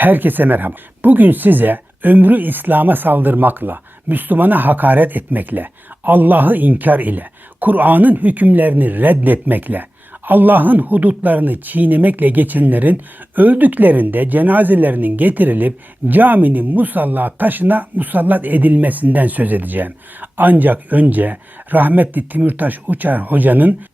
Herkese merhaba. Bugün size ömrü İslam'a saldırmakla, Müslümana hakaret etmekle, Allah'ı inkar ile, Kur'an'ın hükümlerini reddetmekle, Allah'ın hudutlarını çiğnemekle geçenlerin öldüklerinde cenazelerinin getirilip caminin musalla taşına musallat edilmesinden söz edeceğim. Ancak önce rahmetli Timurtaş Uçar hocanın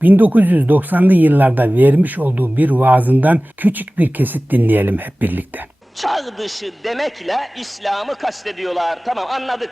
1990'lı yıllarda vermiş olduğu bir vaazından küçük bir kesit dinleyelim hep birlikte. Çağ dışı demekle İslam'ı kastediyorlar. Tamam anladık.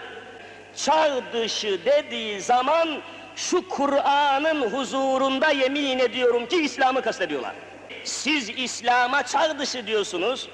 Çağ dışı dediği zaman şu Kur'an'ın huzurunda yemin ediyorum ki İslam'ı kastediyorlar. Siz İslam'a çağ dışı diyorsunuz.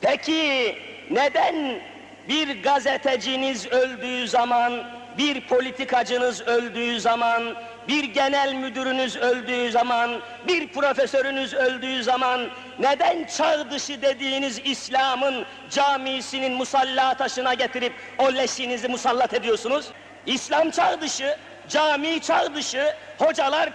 Peki neden bir gazeteciniz öldüğü zaman, bir politikacınız öldüğü zaman, bir genel müdürünüz öldüğü zaman, bir profesörünüz öldüğü zaman neden çağ dışı dediğiniz İslam'ın camisinin musalla taşına getirip o leşinizi musallat ediyorsunuz? İslam çağ dışı, cami çağ dışı, hocalar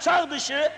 çağ dışı,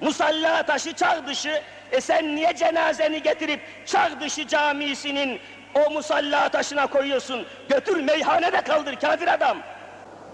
musalla taşı çağ dışı. E sen niye cenazeni getirip çağ dışı camisinin o musalla taşına koyuyorsun? Götür meyhanede kaldır kafir adam.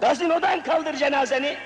Gazinodan kaldır cenazeni.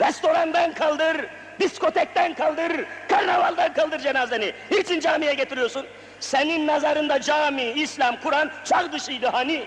Restorandan kaldır, diskotekten kaldır, karnavaldan kaldır cenazeni. Niçin camiye getiriyorsun? Senin nazarında cami, İslam, Kur'an çağ dışıydı hani.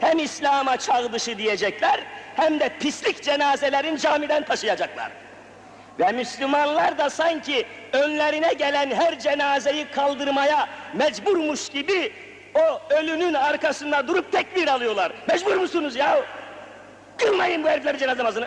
Hem İslam'a çağ dışı diyecekler, hem de pislik cenazelerin camiden taşıyacaklar. Ve Müslümanlar da sanki önlerine gelen her cenazeyi kaldırmaya mecburmuş gibi o ölünün arkasında durup tekbir alıyorlar. Mecbur musunuz ya? Kılmayın bu heriflerin cenaze namazını.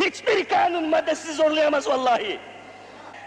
Hiçbir kanun maddesi zorlayamaz vallahi.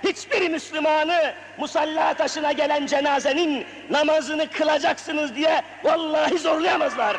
Hiçbir Müslümanı musalla taşına gelen cenazenin namazını kılacaksınız diye vallahi zorlayamazlar.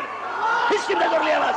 Hiç kimse zorlayamaz.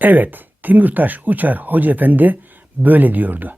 Evet, Timurtaş Uçar Hoca Efendi böyle diyordu.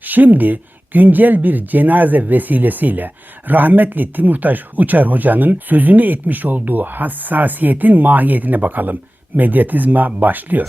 Şimdi güncel bir cenaze vesilesiyle rahmetli Timurtaş Uçar Hoca'nın sözünü etmiş olduğu hassasiyetin mahiyetine bakalım. Medyatizma başlıyor.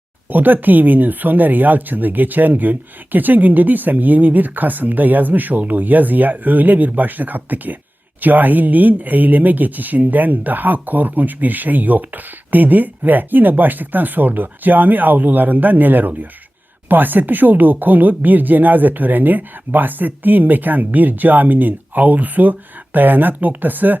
Oda TV'nin Soner Yalçın'ı geçen gün, geçen gün dediysem 21 Kasım'da yazmış olduğu yazıya öyle bir başlık attı ki, cahilliğin eyleme geçişinden daha korkunç bir şey yoktur dedi ve yine başlıktan sordu. Cami avlularında neler oluyor? Bahsetmiş olduğu konu bir cenaze töreni, bahsettiği mekan bir caminin avlusu, dayanak noktası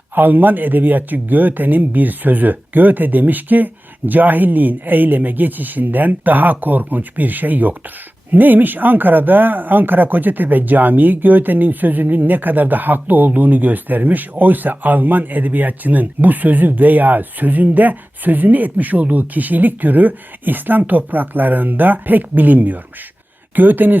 Alman edebiyatçı Goethe'nin bir sözü. Goethe demiş ki cahilliğin eyleme geçişinden daha korkunç bir şey yoktur. Neymiş? Ankara'da Ankara Kocatepe Camii Goethe'nin sözünün ne kadar da haklı olduğunu göstermiş. Oysa Alman edebiyatçının bu sözü veya sözünde sözünü etmiş olduğu kişilik türü İslam topraklarında pek bilinmiyormuş. Goethe'nin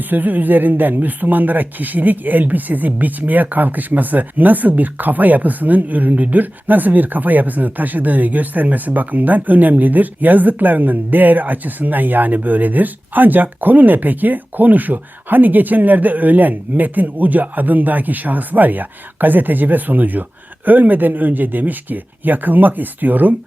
sözü üzerinden Müslümanlara kişilik elbisesi biçmeye kalkışması nasıl bir kafa yapısının ürünüdür, nasıl bir kafa yapısını taşıdığını göstermesi bakımından önemlidir. Yazdıklarının değeri açısından yani böyledir. Ancak konu ne peki? Konu şu. Hani geçenlerde ölen Metin Uca adındaki şahıs var ya, gazeteci ve sunucu. Ölmeden önce demiş ki, yakılmak istiyorum,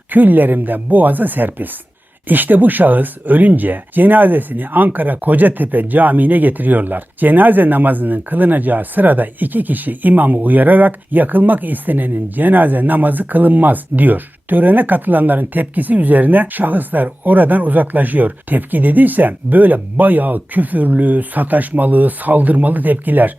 küllerimden boğaza serpilsin. İşte bu şahıs ölünce cenazesini Ankara Kocatepe Camii'ne getiriyorlar. Cenaze namazının kılınacağı sırada iki kişi imamı uyararak yakılmak istenenin cenaze namazı kılınmaz diyor. Törene katılanların tepkisi üzerine şahıslar oradan uzaklaşıyor. Tepki dediysem böyle bayağı küfürlü, sataşmalı, saldırmalı tepkiler.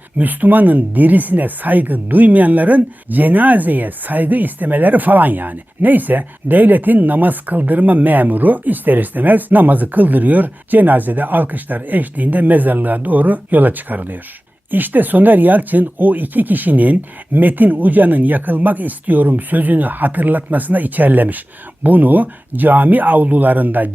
Müslümanın dirisine saygı duymayanların cenazeye saygı istemeleri falan yani. Neyse devletin namaz kıldırma memuru ister istemez namazı kıldırıyor. Cenazede alkışlar eşliğinde mezarlığa doğru yola çıkarılıyor. İşte Soner Yalçın o iki kişinin Metin Uca'nın yakılmak istiyorum sözünü hatırlatmasına içerlemiş. Bunu cami avlularında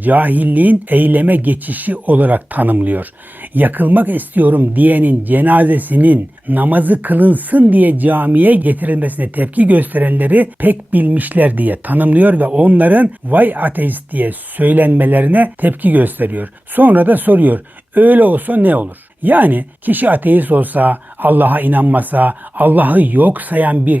cahilliğin eyleme geçişi olarak tanımlıyor. Yakılmak istiyorum diyenin cenazesinin namazı kılınsın diye camiye getirilmesine tepki gösterenleri pek bilmişler diye tanımlıyor ve onların vay ateist diye söylenmelerine tepki gösteriyor. Sonra da soruyor öyle olsa ne olur? Yani kişi ateist olsa, Allah'a inanmasa, Allah'ı yok sayan bir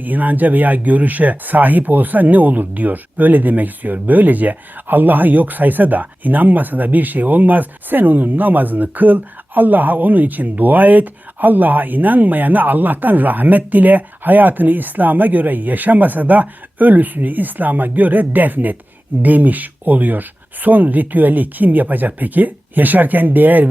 inanca veya görüşe sahip olsa ne olur diyor. Böyle demek istiyor. Böylece Allah'ı yok saysa da inanmasa da bir şey olmaz. Sen onun namazını kıl, Allah'a onun için dua et. Allah'a inanmayana Allah'tan rahmet dile. Hayatını İslam'a göre yaşamasa da ölüsünü İslam'a göre defnet demiş oluyor. Son ritüeli kim yapacak peki? Yaşarken değer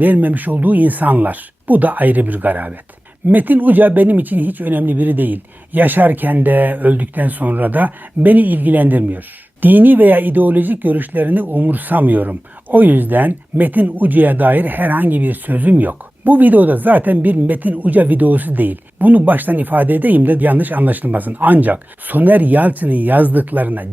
vermemiş olduğu insanlar. Bu da ayrı bir garabet. Metin Uca benim için hiç önemli biri değil. Yaşarken de öldükten sonra da beni ilgilendirmiyor. Dini veya ideolojik görüşlerini umursamıyorum. O yüzden Metin Uca'ya dair herhangi bir sözüm yok. Bu videoda zaten bir Metin Uca videosu değil. Bunu baştan ifade edeyim de yanlış anlaşılmasın. Ancak Soner Yalçın'ın yazdıklarına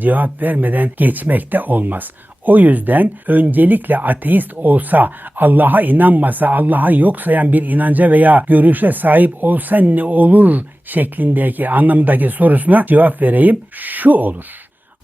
cevap vermeden geçmek de olmaz. O yüzden öncelikle ateist olsa, Allah'a inanmasa, Allah'a yok sayan bir inanca veya görüşe sahip olsa ne olur şeklindeki anlamdaki sorusuna cevap vereyim. Şu olur.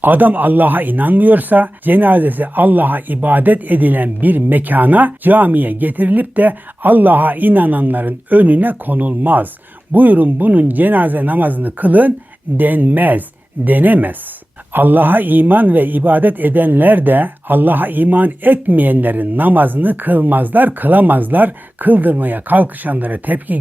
Adam Allah'a inanmıyorsa cenazesi Allah'a ibadet edilen bir mekana camiye getirilip de Allah'a inananların önüne konulmaz. Buyurun bunun cenaze namazını kılın denmez, denemez. Allah'a iman ve ibadet edenler de Allah'a iman etmeyenlerin namazını kılmazlar, kılamazlar. Kıldırmaya kalkışanlara tepki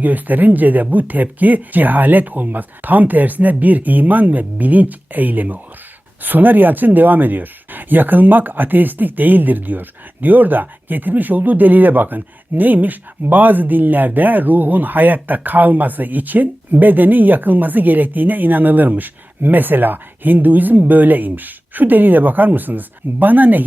gösterince de bu tepki cehalet olmaz. Tam tersine bir iman ve bilinç eylemi olur. Soner Yalçın devam ediyor. Yakılmak ateistlik değildir diyor. Diyor da getirmiş olduğu delile bakın. Neymiş? Bazı dinlerde ruhun hayatta kalması için bedenin yakılması gerektiğine inanılırmış. Mesela Hinduizm böyleymiş. Şu delile bakar mısınız? Bana ne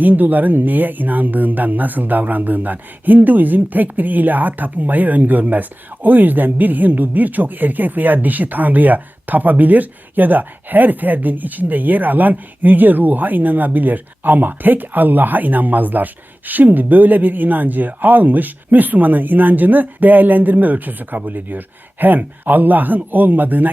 Hinduların neye inandığından, nasıl davrandığından. Hinduizm tek bir ilaha tapınmayı öngörmez. O yüzden bir Hindu birçok erkek veya dişi tanrıya tapabilir ya da her ferdin içinde yer alan yüce ruha inanabilir ama tek Allah'a inanmazlar. Şimdi böyle bir inancı almış Müslümanın inancını değerlendirme ölçüsü kabul ediyor. Hem Allah'ın olmadığına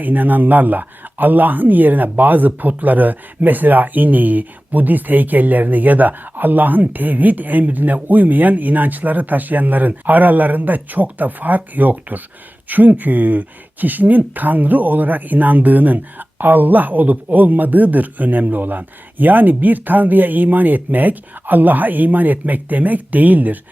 inananlarla Allah'ın yerine bazı putları mesela ineği, Budist heykellerini ya da Allah'ın tevhid emrine uymayan inançları taşıyanların aralarında çok da fark yoktur. Çünkü kişinin Tanrı olarak inandığının Allah olup olmadığıdır önemli olan. Yani bir Tanrı'ya iman etmek, Allah'a iman etmek demek değildir.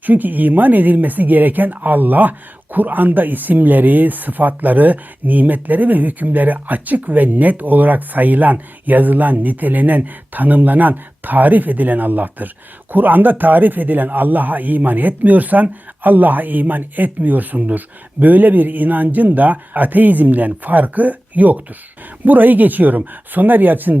Çünkü iman edilmesi gereken Allah, Kur'an'da isimleri, sıfatları, nimetleri ve hükümleri açık ve net olarak sayılan, yazılan, nitelenen, tanımlanan, tarif edilen Allah'tır. Kur'an'da tarif edilen Allah'a iman etmiyorsan Allah'a iman etmiyorsundur. Böyle bir inancın da ateizmden farkı yoktur. Burayı geçiyorum. Soner Yalçın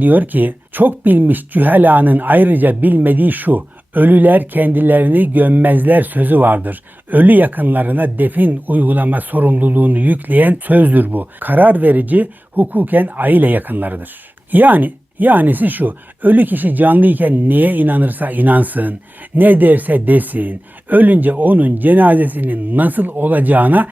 diyor ki çok bilmiş cühelanın ayrıca bilmediği şu. Ölüler kendilerini gömmezler sözü vardır. Ölü yakınlarına defin uygulama sorumluluğunu yükleyen sözdür bu. Karar verici hukuken aile yakınlarıdır. Yani Yanisi şu, ölü kişi canlıyken neye inanırsa inansın, ne derse desin, ölünce onun cenazesinin nasıl olacağına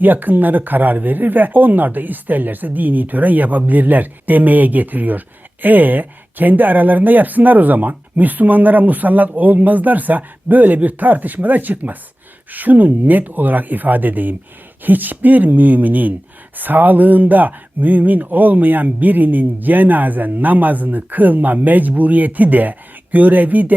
yakınları karar verir ve onlar da isterlerse dini tören yapabilirler demeye getiriyor. E kendi aralarında yapsınlar o zaman. Müslümanlara musallat olmazlarsa böyle bir tartışmada çıkmaz. Şunu net olarak ifade edeyim. Hiçbir müminin sağlığında mümin olmayan birinin cenaze namazını kılma mecburiyeti de görevi de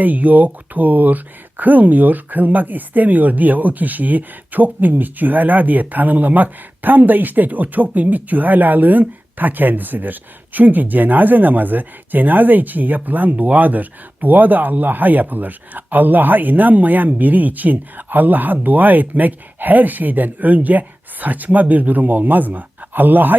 yoktur. Kılmıyor, kılmak istemiyor diye o kişiyi çok bilmiş cühala diye tanımlamak tam da işte o çok bilmiş cühalalığın ta kendisidir. Çünkü cenaze namazı cenaze için yapılan duadır. Dua da Allah'a yapılır. Allah'a inanmayan biri için Allah'a dua etmek her şeyden önce saçma bir durum olmaz mı? Allah'a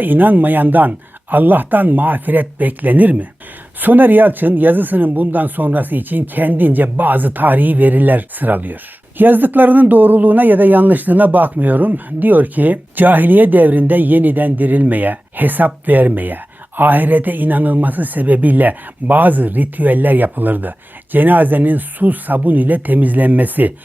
inanmayandan Allah'tan mağfiret beklenir mi? Soner Yalçın yazısının bundan sonrası için kendince bazı tarihi veriler sıralıyor. Yazdıklarının doğruluğuna ya da yanlışlığına bakmıyorum. Diyor ki cahiliye devrinde yeniden dirilmeye, hesap vermeye, ahirete inanılması sebebiyle bazı ritüeller yapılırdı. Cenazenin su sabun ile temizlenmesi,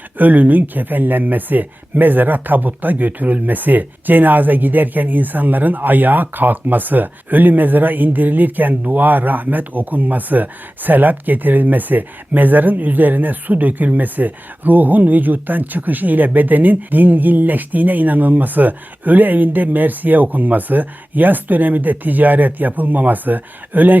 ölünün kefenlenmesi, mezara tabutta götürülmesi, cenaze giderken insanların ayağa kalkması, ölü mezara indirilirken dua rahmet okunması, selat getirilmesi, mezarın üzerine su dökülmesi, ruhun vücuttan çıkışı ile bedenin dinginleştiğine inanılması, ölü evinde mersiye okunması, yaz döneminde ticaret yapılmaması, ölen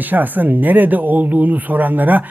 şahsın nerede olduğunu soranlara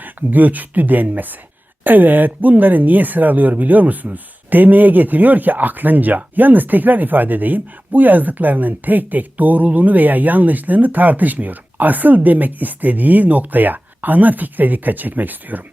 göçtü denmesi. Evet bunları niye sıralıyor biliyor musunuz? Demeye getiriyor ki aklınca. Yalnız tekrar ifade edeyim. Bu yazdıklarının tek tek doğruluğunu veya yanlışlığını tartışmıyorum. Asıl demek istediği noktaya, ana fikre dikkat çekmek istiyorum.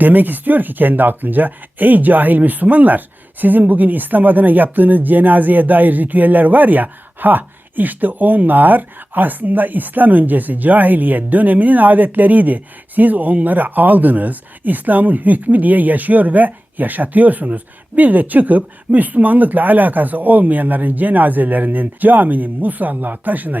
Demek istiyor ki kendi aklınca ey cahil Müslümanlar sizin bugün İslam adına yaptığınız cenazeye dair ritüeller var ya ha işte onlar aslında İslam öncesi cahiliye döneminin adetleriydi. Siz onları aldınız, İslam'ın hükmü diye yaşıyor ve yaşatıyorsunuz. Bir de çıkıp Müslümanlıkla alakası olmayanların cenazelerinin caminin musalla taşına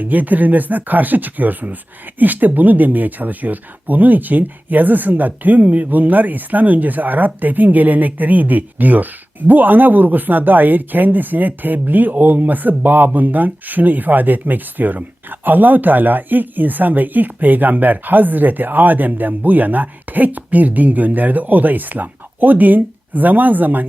getirilmesine karşı çıkıyorsunuz. İşte bunu demeye çalışıyor. Bunun için yazısında tüm bunlar İslam öncesi Arap defin gelenekleriydi diyor. Bu ana vurgusuna dair kendisine tebliğ olması babından şunu ifade etmek istiyorum. Allahu Teala ilk insan ve ilk peygamber Hazreti Adem'den bu yana tek bir din gönderdi o da İslam. O din zaman zaman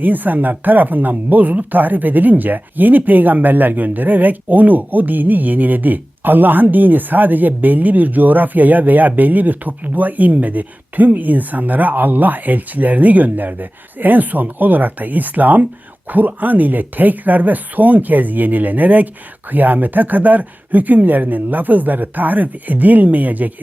insanlar tarafından bozulup tahrif edilince yeni peygamberler göndererek onu, o dini yeniledi. Allah'ın dini sadece belli bir coğrafyaya veya belli bir topluluğa inmedi. Tüm insanlara Allah elçilerini gönderdi. En son olarak da İslam Kur'an ile tekrar ve son kez yenilenerek kıyamete kadar hükümlerinin lafızları tahrif edilmeyecek,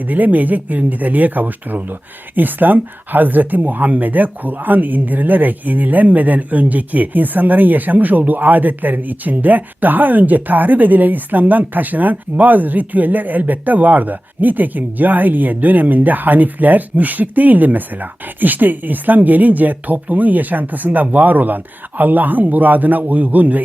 edilemeyecek bir niteliğe kavuşturuldu. İslam Hazreti Muhammed'e Kur'an indirilerek yenilenmeden önceki insanların yaşamış olduğu adetlerin içinde daha önce tahrif edilen İslam'dan taşınan bazı ritüeller elbette vardı. Nitekim cahiliye döneminde Hanifler müşrik değildi mesela. İşte İslam gelince toplumun yaşantısında var olan Allah'ın muradına uygun ve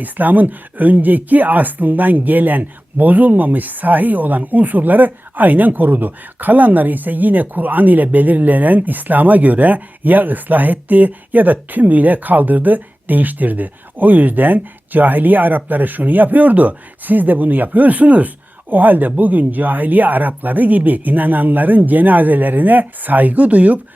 İslam'ın önceki aslından gelen bozulmamış sahih olan unsurları aynen korudu. Kalanları ise yine Kur'an ile belirlenen İslam'a göre ya ıslah etti ya da tümüyle kaldırdı, değiştirdi. O yüzden cahiliye Arapları şunu yapıyordu. Siz de bunu yapıyorsunuz. O halde bugün cahiliye Arapları gibi inananların cenazelerine saygı duyup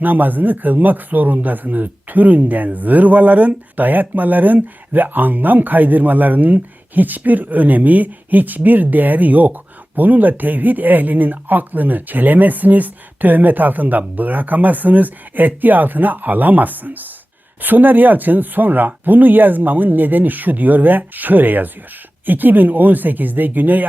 namazını kılmak zorundasınız türünden zırvaların, dayatmaların ve anlam kaydırmalarının hiçbir önemi, hiçbir değeri yok. Bunu da tevhid ehlinin aklını çelemezsiniz, töhmet altında bırakamazsınız, etki altına alamazsınız. Soner Yalçın sonra bunu yazmamın nedeni şu diyor ve şöyle yazıyor. 2018'de Güney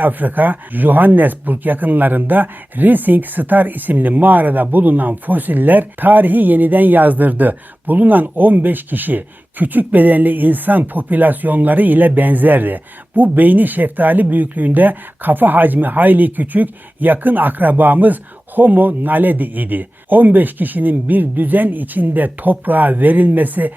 Afrika Johannesburg yakınlarında Rising Star isimli mağarada bulunan fosiller tarihi yeniden yazdırdı. Bulunan 15 kişi küçük bedenli insan popülasyonları ile benzerdi. Bu beyni şeftali büyüklüğünde kafa hacmi hayli küçük yakın akrabamız Homo naledi idi. 15 kişinin bir düzen içinde toprağa verilmesi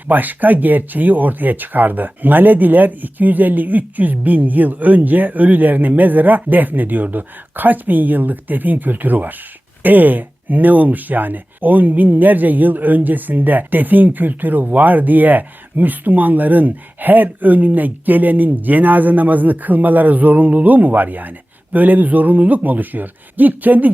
başka gerçeği ortaya çıkardı. Nalediler 250-300 bin yıl önce ölülerini mezara defnediyordu. Kaç bin yıllık defin kültürü var. E ne olmuş yani? On binlerce yıl öncesinde defin kültürü var diye Müslümanların her önüne gelenin cenaze namazını kılmaları zorunluluğu mu var yani? Böyle bir zorunluluk mu oluşuyor? Git kendi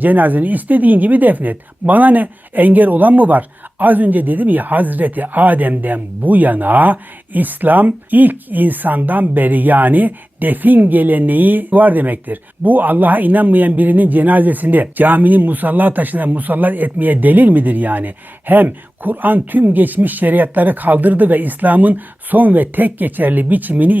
cenazeni istediğin gibi defnet. Bana ne? Engel olan mı var? Az önce dedim ya Hazreti Adem'den bu yana İslam ilk insandan beri yani defin geleneği var demektir. Bu Allah'a inanmayan birinin cenazesinde caminin musalla taşına musallat etmeye delil midir yani? Hem Kur'an tüm geçmiş şeriatları kaldırdı ve İslam'ın son ve tek geçerli biçimini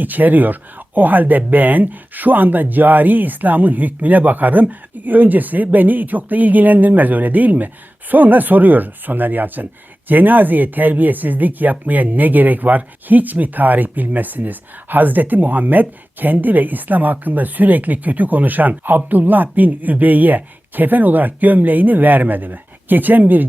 içeriyor. O halde ben şu anda cari İslam'ın hükmüne bakarım. Öncesi beni çok da ilgilendirmez öyle değil mi? Sonra soruyor Soner Yalçın. Cenazeye terbiyesizlik yapmaya ne gerek var? Hiç mi tarih bilmezsiniz? Hazreti Muhammed kendi ve İslam hakkında sürekli kötü konuşan Abdullah bin Übeyye kefen olarak gömleğini vermedi mi? Geçen bir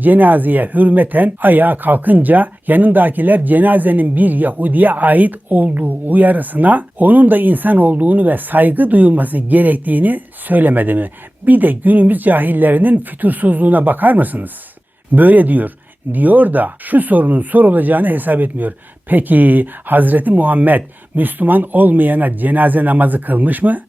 cenazeye hürmeten ayağa kalkınca yanındakiler cenazenin bir Yahudiye ait olduğu uyarısına onun da insan olduğunu ve saygı duyulması gerektiğini söylemedi mi? Bir de günümüz cahillerinin fütursuzluğuna bakar mısınız? Böyle diyor. diyor da şu sorunun sorulacağını hesap etmiyor. Peki Hazreti Muhammed Müslüman olmayana cenaze namazı kılmış mı?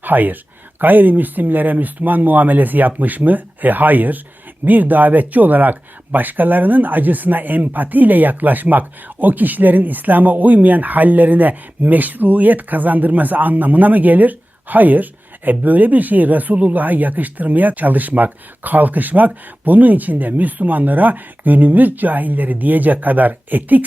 Hayır. Gayrimüslimlere Müslüman muamelesi yapmış mı? E hayır. Bir davetçi olarak başkalarının acısına empatiyle yaklaşmak, o kişilerin İslam'a uymayan hallerine meşruiyet kazandırması anlamına mı gelir? Hayır. E böyle bir şeyi Resulullah'a yakıştırmaya çalışmak, kalkışmak, bunun içinde Müslümanlara günümüz cahilleri diyecek kadar etik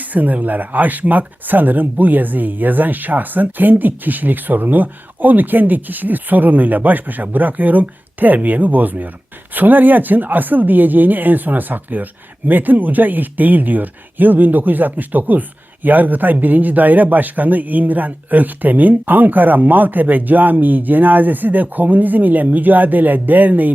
sınırları aşmak sanırım bu yazıyı yazan şahsın kendi kişilik sorunu, onu kendi kişilik sorunuyla baş başa bırakıyorum, terbiyemi bozmuyorum. Soner Yalçın asıl diyeceğini en sona saklıyor. Metin Uca ilk değil diyor. Yıl 1969. Yargıtay 1. Daire Başkanı İmran Öktem'in Ankara Maltepe Camii cenazesi de Komünizm ile Mücadele Derneği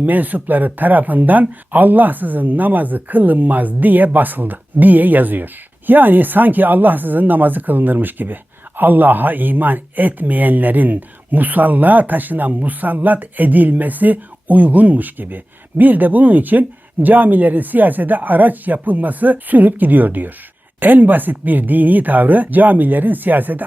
mensupları tarafından Allahsızın namazı kılınmaz diye basıldı diye yazıyor. Yani sanki Allahsızın namazı kılınırmış gibi. Allah'a iman etmeyenlerin musalla taşına musallat edilmesi uygunmuş gibi. Bir de bunun için camilerin siyasete araç yapılması sürüp gidiyor diyor. En basit bir dini tavrı camilerin siyasete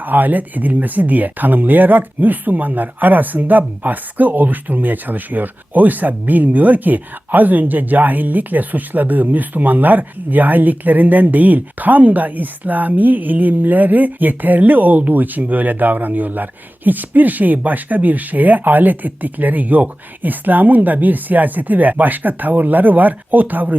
alet edilmesi diye tanımlayarak Müslümanlar arasında baskı oluşturmaya çalışıyor. Oysa bilmiyor ki az önce cahillikle suçladığı Müslümanlar cahilliklerinden değil tam da İslami ilimleri yeterli olduğu için böyle davranıyorlar. Hiçbir şeyi başka bir şeye alet ettikleri yok. İslam'ın da bir siyaseti ve başka tavırları var. O tavrı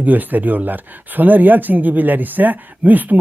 gösteriyorlar. Soner Yalçın gibiler ise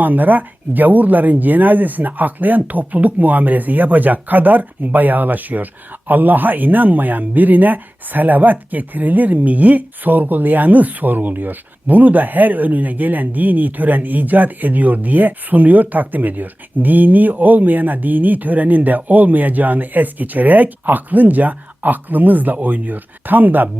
Müslümanlara gavurların cenazesini aklayan topluluk muamelesi yapacak kadar bayağılaşıyor. Allah'a inanmayan birine salavat getirilir miyi sorgulayanı sorguluyor. Bunu da her önüne gelen dini tören icat ediyor diye sunuyor, takdim ediyor. Dini olmayana dini törenin de olmayacağını es geçerek aklınca aklımızla oynuyor. Tam da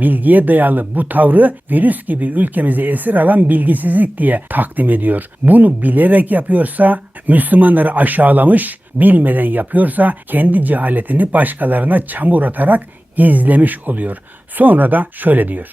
bilgiye dayalı bu tavrı virüs gibi ülkemizi esir alan bilgisizlik diye takdim ediyor. Bunu bilerek yapıyorsa Müslümanları aşağılamış, bilmeden yapıyorsa kendi cehaletini başkalarına çamur atarak gizlemiş oluyor. Sonra da şöyle diyor.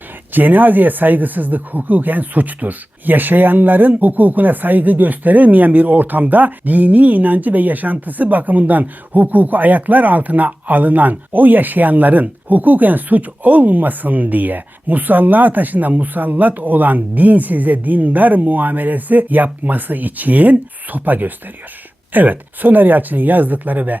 Cenazeye saygısızlık hukuken suçtur. Yaşayanların hukukuna saygı gösterilmeyen bir ortamda dini inancı ve yaşantısı bakımından hukuku ayaklar altına alınan o yaşayanların hukuken suç olmasın diye musalla taşında musallat olan dinsize dindar muamelesi yapması için sopa gösteriyor. Evet, Soner Yalçın'ın yazdıkları ve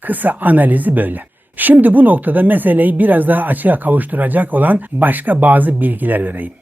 kısa analizi böyle. Şimdi bu noktada meseleyi biraz daha açığa kavuşturacak olan başka bazı bilgiler vereyim.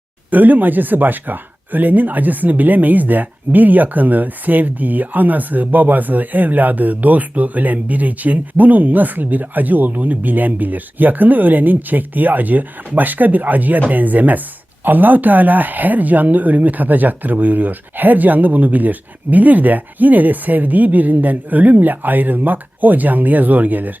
Ölüm acısı başka. Ölenin acısını bilemeyiz de bir yakını, sevdiği, anası, babası, evladı, dostu ölen biri için bunun nasıl bir acı olduğunu bilen bilir. Yakını ölenin çektiği acı başka bir acıya benzemez. Allahu Teala her canlı ölümü tadacaktır buyuruyor. Her canlı bunu bilir. Bilir de yine de sevdiği birinden ölümle ayrılmak o canlıya zor gelir.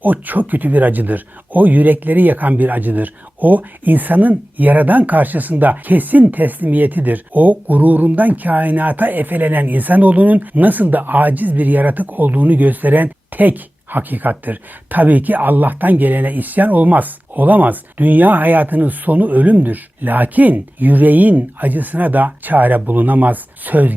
O çok kötü bir acıdır. O yürekleri yakan bir acıdır. O insanın yaradan karşısında kesin teslimiyetidir. O gururundan kainata efelenen insanoğlunun nasıl da aciz bir yaratık olduğunu gösteren tek hakikattir. Tabii ki Allah'tan gelene isyan olmaz. Olamaz. Dünya hayatının sonu ölümdür. Lakin yüreğin acısına da çare bulunamaz. Söz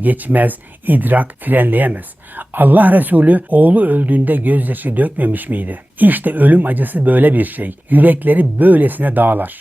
geçmez, idrak frenleyemez. Allah Resulü oğlu öldüğünde gözyaşı dökmemiş miydi? İşte ölüm acısı böyle bir şey. Yürekleri böylesine dağlar.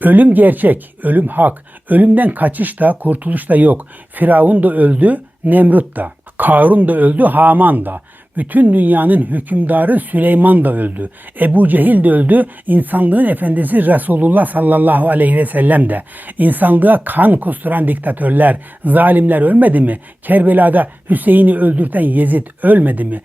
Ölüm gerçek, ölüm hak. Ölümden kaçış da kurtuluş da yok. Firavun da öldü, Nemrut da. Karun da öldü, Haman da. Bütün dünyanın hükümdarı Süleyman da öldü. Ebu Cehil de öldü. İnsanlığın efendisi Resulullah sallallahu aleyhi ve sellem de. İnsanlığa kan kusturan diktatörler, zalimler ölmedi mi? Kerbela'da Hüseyin'i öldürten Yezid ölmedi mi?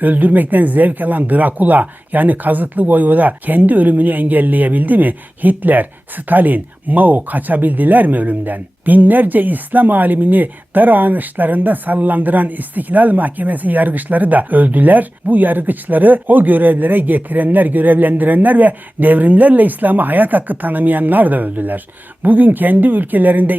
Öldürmekten zevk alan Drakula yani kazıklı voyvoda kendi ölümünü engelleyebildi mi? Hitler, Stalin, Mao kaçabildiler mi ölümden? Binlerce İslam alimini dar ağaçlarında sallandıran İstiklal Mahkemesi yargıçları da öldüler. Bu yargıçları o görevlere getirenler, görevlendirenler ve devrimlerle İslam'a hayat hakkı tanımayanlar da öldüler. Bugün kendi ülkelerinde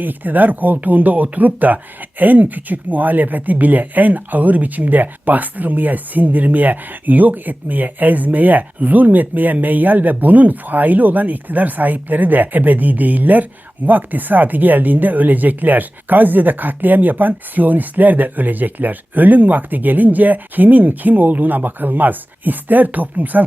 iktidar koltuğunda oturup da en küçük muhalefeti bile en ağır biçimde bastırmaya, sindirmeye, yok etmeye, ezmeye, zulmetmeye meyyal ve bunun faili olan iktidar sahipleri de ebedi değiller. Vakti saati geldiğinde ölecekler. Gazze'de katliam yapan Siyonistler de ölecekler. Ölüm vakti gelince kimin kim olduğuna bakılmaz. İster toplumsal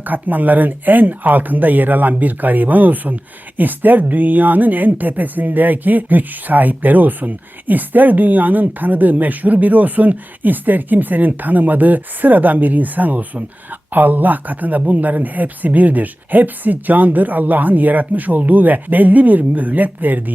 katmanların en altında yer alan bir gariban olsun, ister dünyanın en tepesindeki güç sahipleri olsun, ister dünyanın tanıdığı meşhur biri olsun, ister kimsenin tanımadığı sıradan bir insan olsun. Allah katında bunların hepsi birdir. Hepsi candır Allah'ın yaratmış olduğu ve belli bir mühlet verdiği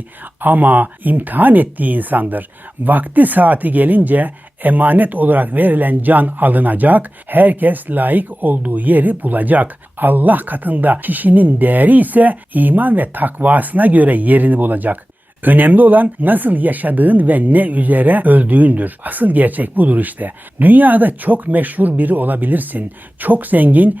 ama imtihan ettiği insandır. Vakti saati gelince emanet olarak verilen can alınacak. Herkes layık olduğu yeri bulacak. Allah katında kişinin değeri ise iman ve takvasına göre yerini bulacak. Önemli olan nasıl yaşadığın ve ne üzere öldüğündür. Asıl gerçek budur işte. Dünyada çok meşhur biri olabilirsin. Çok zengin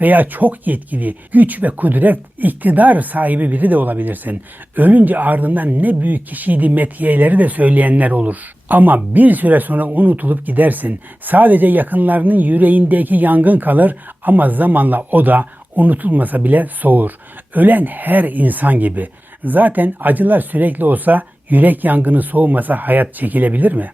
veya çok yetkili, güç ve kudret, iktidar sahibi biri de olabilirsin. Ölünce ardından ne büyük kişiydi metiyeleri de söyleyenler olur. Ama bir süre sonra unutulup gidersin. Sadece yakınlarının yüreğindeki yangın kalır ama zamanla o da unutulmasa bile soğur. Ölen her insan gibi. Zaten acılar sürekli olsa yürek yangını soğumasa hayat çekilebilir mi?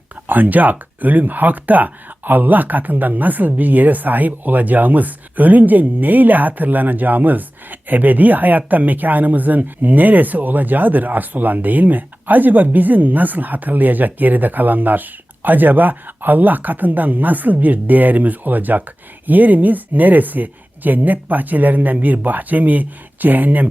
Ancak ölüm hakta Allah katında nasıl bir yere sahip olacağımız, ölünce neyle hatırlanacağımız, ebedi hayatta mekanımızın neresi olacağıdır asıl olan değil mi? Acaba bizi nasıl hatırlayacak geride kalanlar? Acaba Allah katında nasıl bir değerimiz olacak? Yerimiz neresi? Cennet bahçelerinden bir bahçe mi, cehennem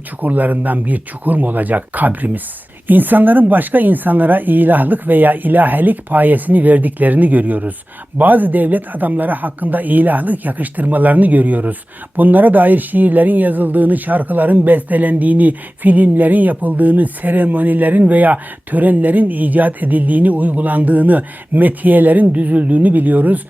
çukurlarından bir çukur mu olacak kabrimiz? İnsanların başka insanlara ilahlık veya ilahelik payesini verdiklerini görüyoruz. Bazı devlet adamları hakkında ilahlık yakıştırmalarını görüyoruz. Bunlara dair şiirlerin yazıldığını, şarkıların bestelendiğini, filmlerin yapıldığını, seremonilerin veya törenlerin icat edildiğini, uygulandığını, metiyelerin düzüldüğünü biliyoruz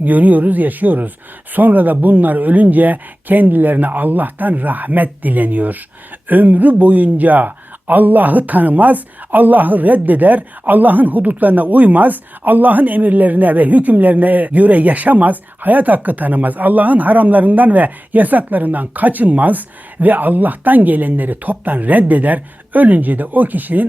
görüyoruz, yaşıyoruz. Sonra da bunlar ölünce kendilerine Allah'tan rahmet dileniyor. Ömrü boyunca Allah'ı tanımaz, Allah'ı reddeder, Allah'ın hudutlarına uymaz, Allah'ın emirlerine ve hükümlerine göre yaşamaz, hayat hakkı tanımaz, Allah'ın haramlarından ve yasaklarından kaçınmaz ve Allah'tan gelenleri toptan reddeder. Ölünce de o kişinin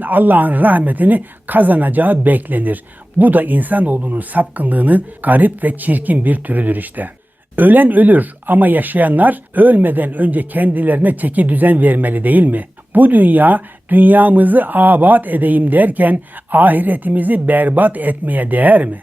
Allah'ın rahmetini kazanacağı beklenir. Bu da insanoğlunun sapkınlığının garip ve çirkin bir türüdür işte. Ölen ölür ama yaşayanlar ölmeden önce kendilerine çeki düzen vermeli değil mi? Bu dünya dünyamızı abat edeyim derken ahiretimizi berbat etmeye değer mi?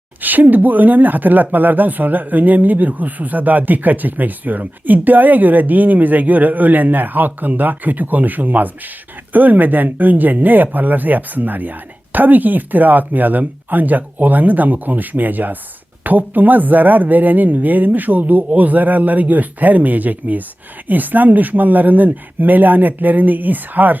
Şimdi bu önemli hatırlatmalardan sonra önemli bir hususa daha dikkat çekmek istiyorum. İddiaya göre dinimize göre ölenler hakkında kötü konuşulmazmış. Ölmeden önce ne yaparlarsa yapsınlar yani. Tabii ki iftira atmayalım ancak olanı da mı konuşmayacağız? Topluma zarar verenin vermiş olduğu o zararları göstermeyecek miyiz? İslam düşmanlarının melanetlerini ishar,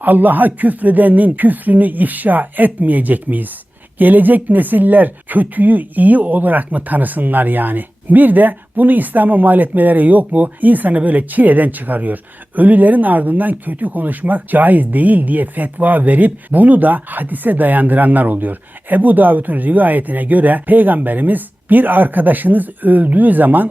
Allah'a küfredenin küfrünü ifşa etmeyecek miyiz? Gelecek nesiller kötüyü iyi olarak mı tanısınlar yani? Bir de bunu İslam'a mal etmeleri yok mu? İnsanı böyle çileden çıkarıyor. Ölülerin ardından kötü konuşmak caiz değil diye fetva verip bunu da hadise dayandıranlar oluyor. Ebu Davud'un rivayetine göre Peygamberimiz bir arkadaşınız öldüğü zaman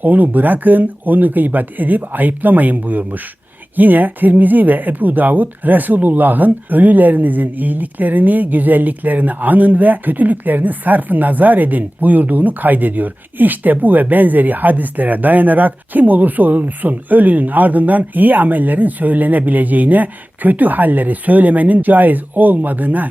onu bırakın, onu gıybet edip ayıplamayın buyurmuş. Yine Tirmizi ve Ebu Davud Resulullah'ın ölülerinizin iyiliklerini, güzelliklerini anın ve kötülüklerini sarfı nazar edin buyurduğunu kaydediyor. İşte bu ve benzeri hadislere dayanarak kim olursa olsun ölünün ardından iyi amellerin söylenebileceğine, kötü halleri söylemenin caiz olmadığına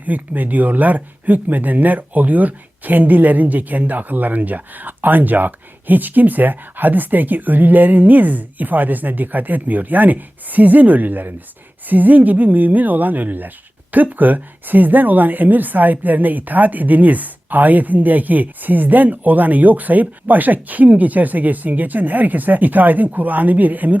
hükmediyorlar. Hükmedenler oluyor kendilerince, kendi akıllarınca. Ancak hiç kimse hadisteki ölüleriniz ifadesine dikkat etmiyor. Yani sizin ölüleriniz, sizin gibi mümin olan ölüler. Tıpkı sizden olan emir sahiplerine itaat ediniz ayetindeki sizden olanı yok sayıp başa kim geçerse geçsin geçen herkese itaatin Kur'an'ı bir emir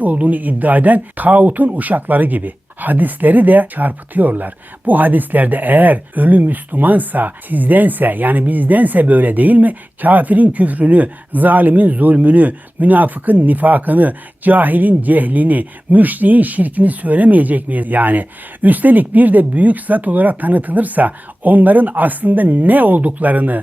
olduğunu iddia eden tağutun uşakları gibi. Hadisleri de çarpıtıyorlar. Bu hadislerde eğer ölü Müslümansa, sizdense yani bizdense böyle değil mi? Kafirin küfrünü, zalimin zulmünü, münafıkın nifakını, cahilin cehlini, müşriğin şirkini söylemeyecek miyiz yani? Üstelik bir de büyük zat olarak tanıtılırsa onların aslında ne olduklarını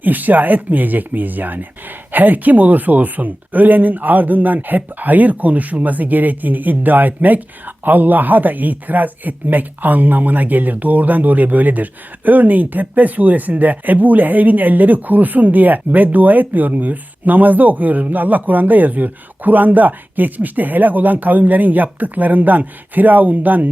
ifşa etmeyecek miyiz yani? Her kim olursa olsun ölenin ardından hep hayır konuşulması gerektiğini iddia etmek Allah'a da itiraz etmek anlamına gelir. Doğrudan doğruya böyledir. Örneğin Tebbe suresinde Ebu Leheb'in elleri kurusun diye beddua etmiyor muyuz? Namazda okuyoruz bunu. Allah Kur'an'da yazıyor. Kur'an'da geçmişte helak olan kavimlerin yaptıklarından, Firavun'dan,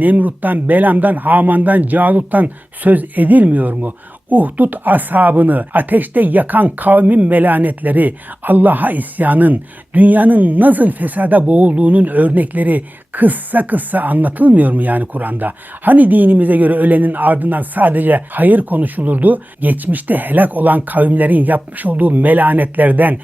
Nemrut'tan, Belam'dan, Haman'dan, Calut'tan söz edilmiyor mu? Uhdud ashabını ateşte yakan kavmin melanetleri, Allah'a isyanın, dünyanın nasıl fesada boğulduğunun örnekleri kıssa kıssa anlatılmıyor mu yani Kur'an'da? Hani dinimize göre ölenin ardından sadece hayır konuşulurdu? Geçmişte helak olan kavimlerin yapmış olduğu melanetlerden,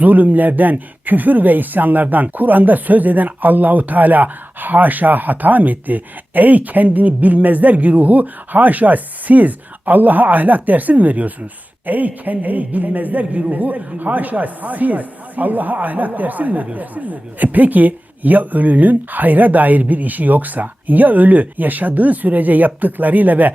zulümlerden, küfür ve isyanlardan Kur'an'da söz eden Allahu Teala haşa hata mı etti? Ey kendini bilmezler güruhu haşa siz Allah'a ahlak dersi mi veriyorsunuz? Ey kendini bilmezler güruhu haşa siz Allah'a ahlak dersi mi veriyorsunuz? E peki ya ölünün hayra dair bir işi yoksa, ya ölü yaşadığı sürece yaptıklarıyla ve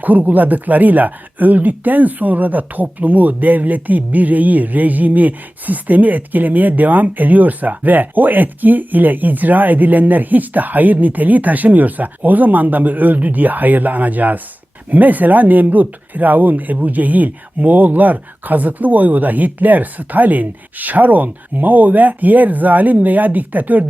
kurguladıklarıyla öldükten sonra da toplumu, devleti, bireyi, rejimi, sistemi etkilemeye devam ediyorsa ve o etki ile icra edilenler hiç de hayır niteliği taşımıyorsa o zaman da mı öldü diye hayırla anacağız? Mesela Nemrut, Firavun, Ebu Cehil, Moğollar, Kazıklı Voyvoda, Hitler, Stalin, Sharon, Mao ve diğer zalim veya diktatör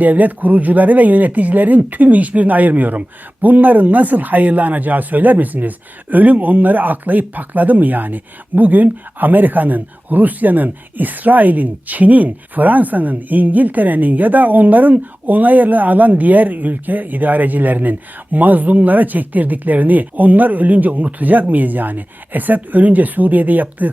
devlet kurucuları ve yöneticilerin tümü hiçbirini ayırmıyorum. Bunların nasıl hayırlı anacağı söyler misiniz? Ölüm onları aklayıp pakladı mı yani? Bugün Amerika'nın, Rusya'nın, İsrail'in, Çin'in, Fransa'nın, İngiltere'nin ya da onların onayını alan diğer ülke idarecilerinin mazlumlara çektirdiklerini onlar ölünce unutacak mıyız yani? Esad ölünce Suriye'de yaptığı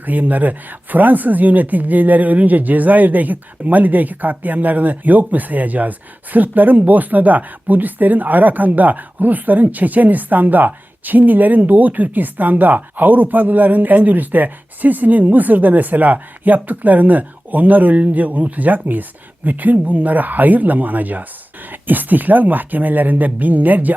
kıyımları, Fransız yöneticileri ölünce Cezayir'deki, Mali'deki katliamlarını yok mu sayacağız? Sırpların Bosna'da, Budistlerin Arakan'da, Rusların Çeçenistan'da, Çinlilerin Doğu Türkistan'da, Avrupalıların Endülüs'te, Sisi'nin Mısır'da mesela yaptıklarını onlar ölünce unutacak mıyız? Bütün bunları hayırla mı anacağız? İstiklal mahkemelerinde binlerce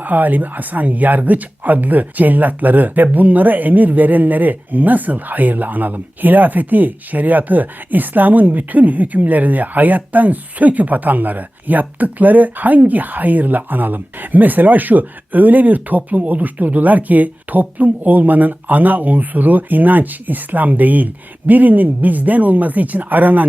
alimi asan yargıç adlı cellatları ve bunlara emir verenleri nasıl hayırla analım? Hilafeti, şeriatı, İslam'ın bütün hükümlerini hayattan söküp atanları, yaptıkları hangi hayırla analım? Mesela şu, öyle bir toplum oluşturdular ki toplum olmanın ana unsuru inanç, İslam değil. Birinin bizden olması için aranan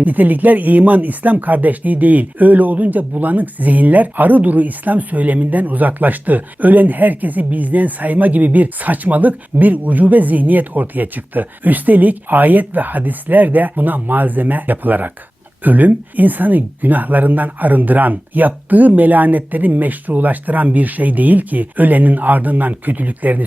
nitelikler iman, İslam kardeşliği değil. Öyle olunca bulanık zihinler arı duru İslam söyleminden uzaklaştı. Ölen herkesi bizden sayma gibi bir saçmalık, bir ucube zihniyet ortaya çıktı. Üstelik ayet ve hadisler de buna malzeme yapılarak. Ölüm insanı günahlarından arındıran, yaptığı melanetleri meşrulaştıran bir şey değil ki ölenin ardından kötülüklerini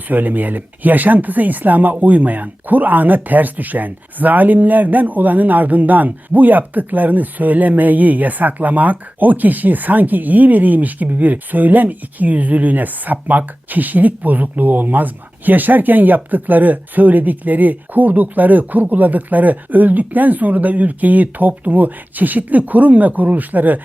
söylemeyelim. Yaşantısı İslam'a uymayan, Kur'an'a ters düşen, zalimlerden olanın ardından bu yaptıklarını söylemeyi yasaklamak, o kişi sanki iyi biriymiş gibi bir söylem ikiyüzlülüğüne sapmak kişilik bozukluğu olmaz mı? Yaşarken yaptıkları, söyledikleri, kurdukları, kurguladıkları, öldükten sonra da ülkeyi, toplumu, çeşitli kurum ve kuruluşları,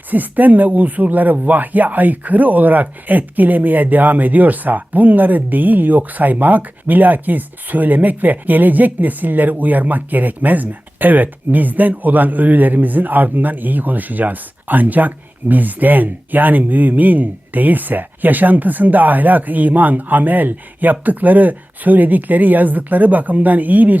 sistem ve unsurları vahye aykırı olarak etkilemeye devam ediyorsa bunları değil yok saymak, bilakis söylemek ve gelecek nesilleri uyarmak gerekmez mi? Evet, bizden olan ölülerimizin ardından iyi konuşacağız. Ancak bizden yani mümin değilse, yaşantısında ahlak, iman, amel, yaptıkları, söyledikleri, yazdıkları bakımdan iyi bir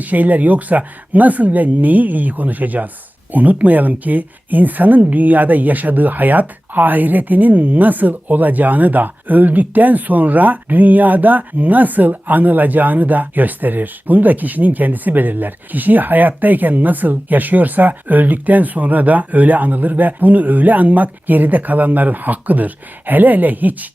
şeyler yoksa nasıl ve neyi iyi konuşacağız? Unutmayalım ki insanın dünyada yaşadığı hayat ahiretinin nasıl olacağını da öldükten sonra dünyada nasıl anılacağını da gösterir. Bunu da kişinin kendisi belirler. Kişi hayattayken nasıl yaşıyorsa öldükten sonra da öyle anılır ve bunu öyle anmak geride kalanların hakkıdır. Hele hele hiç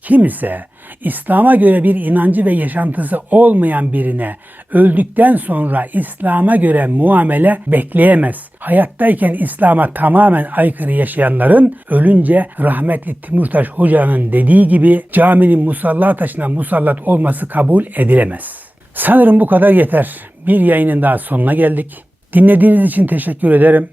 kimse İslam'a göre bir inancı ve yaşantısı olmayan birine öldükten sonra İslam'a göre muamele bekleyemez. Hayattayken İslam'a tamamen aykırı yaşayanların ölünce rahmetli Timurtaş Hoca'nın dediği gibi caminin musalla taşına musallat olması kabul edilemez. Sanırım bu kadar yeter. Bir yayının daha sonuna geldik. Dinlediğiniz için teşekkür ederim.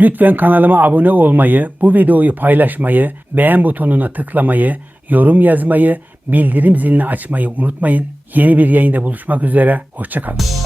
Lütfen kanalıma abone olmayı, bu videoyu paylaşmayı, beğen butonuna tıklamayı, yorum yazmayı, bildirim zilini açmayı unutmayın. Yeni bir yayında buluşmak üzere. Hoşçakalın.